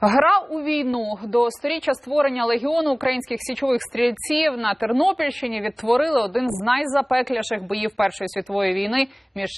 Гра у війну до сторіччя створення легіону українських січових стрільців на Тернопільщині відтворили один з найзапекліших боїв Першої світової війни між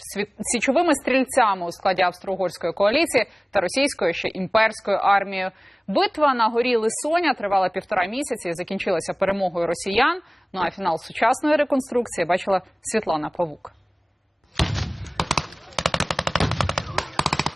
січовими стрільцями у складі австро-угорської коаліції та російською ще імперською армією. Битва на горі Лисоня тривала півтора місяці і закінчилася перемогою росіян. Ну а фінал сучасної реконструкції бачила Світлана Павук.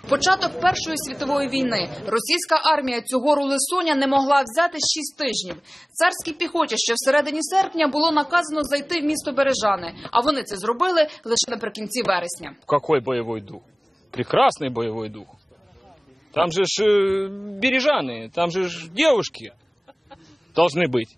Початок Першої світової війни. Російська армія цю гору Лисоня не могла взяти шість тижнів. Царській піхоті ще всередині серпня було наказано зайти в місто Бережани, а вони це зробили лише наприкінці вересня. Какой боевой дух? Прекрасный боевой дух. Там же ж э, бережаны, там же ж девушки должны быть.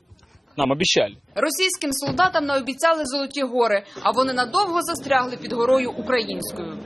Нам обещали. Російським солдатам наобіцяли золоті гори, а вони надовго застрягли під горою українською.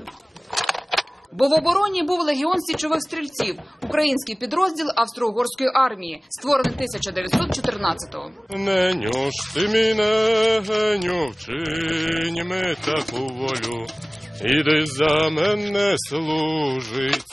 Бо в обороні був легіон січових стрільців, український підрозділ австро-угорської армії, створений 1914-го. Не нюш ти мене, геню, вчиніми таку волю, іди за мене служить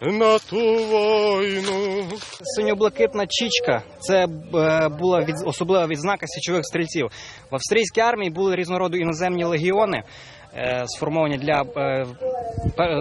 на ту війну. Синьо-блакитна чічка це е, була від, особлива відзнака січових стрільців. В австрійській армії були різного роду іноземні легіони, сформовані для, е,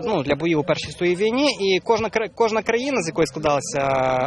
ну, для боїв у Першій світовій війні. І кожна, кожна країна, з якої складалася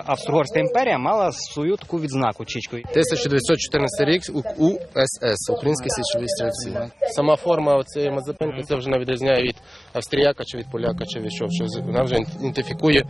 Австро-Угорська імперія, мала свою таку відзнаку чічку. 1914 рік у- УСС, Українські січові стрільці. Сама форма цієї мазепинки це вже не відрізняє від австріяка чи від поляка, чи від що. що з- Вона вже ідентифікує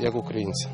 як українця.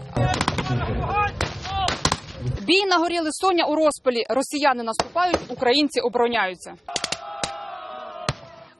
Бій на горі Лисоня у розпалі. Росіяни наступають, українці обороняються.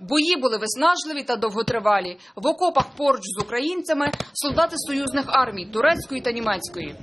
Бої були виснажливі та довготривалі. В окопах поруч з українцями солдати союзних армій турецької та німецької.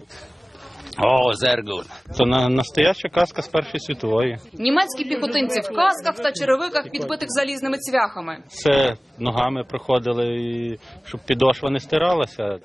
О, Зергун. Це на настояща казка з Першої світової. Німецькі піхотинці в касках та черевиках, підбитих залізними цвяхами. Це ногами проходили, і щоб підошва не стиралася.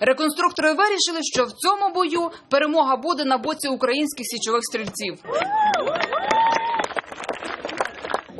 Реконструктори вирішили, що в цьому бою перемога буде на боці українських січових стрільців.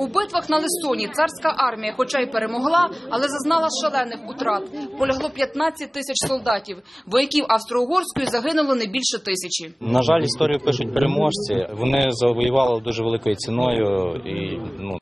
У битвах на Лисоні царська армія, хоча й перемогла, але зазнала шалених утрат. Полягло 15 тисяч солдатів. Вояків австро-угорської загинуло не більше тисячі. На жаль, історію пишуть переможці. Вони завоювали дуже великою ціною і ну,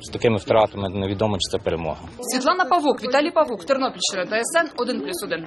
з такими втратами невідомо, чи це перемога. Світлана Павук, Віталій Павук, Тернопільщина, ТСН 1+,1.